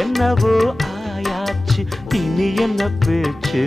என்னவோ ஆயாச்சு இனி என்ன பேச்சு?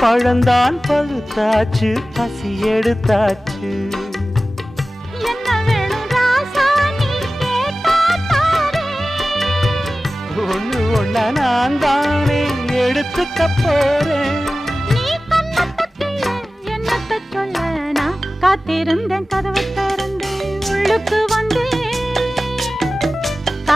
பழந்தான் பழுத்தாச்சு பசி எடுத்தாச்சு. என்ன வேணும் ராசா நீ கேட்டா தாரேன்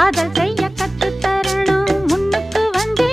காதல் செய்ய கத்து தரணும் முன்னுக்கு வந்தே.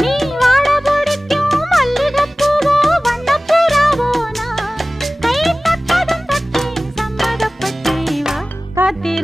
நீ வாழ பிடிக்கும் மல்லிகப்பூவோ வண்ணப்புறாவோ நான் கை தட்டதும் தட்டி சம்மதப்பட்டேவா காத்திரு